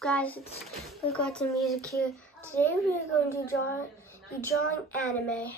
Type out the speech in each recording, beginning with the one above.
guys, it's, we've got some music here. Today we are going to draw, be drawing anime.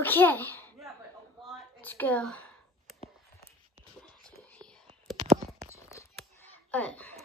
Okay, let's go. Alright. Okay.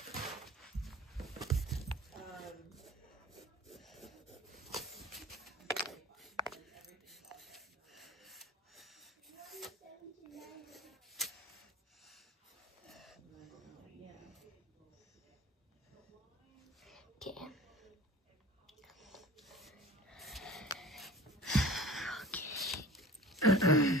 Okay.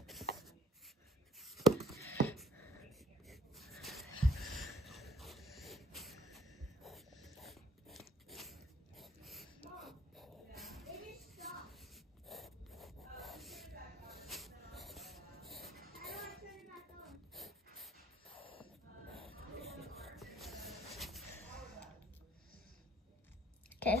Okay.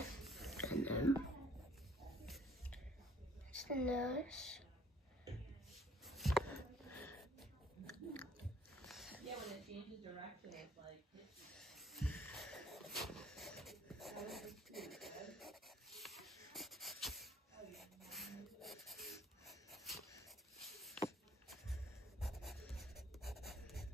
And then it's the nose. Yeah, when it changes direction, it's like.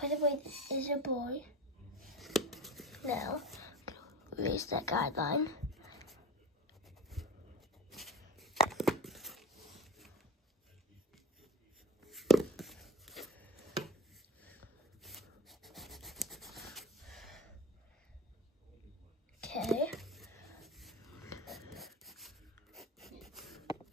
By the way, this is a boy. Now, erase that guideline.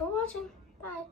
For watching. Bye.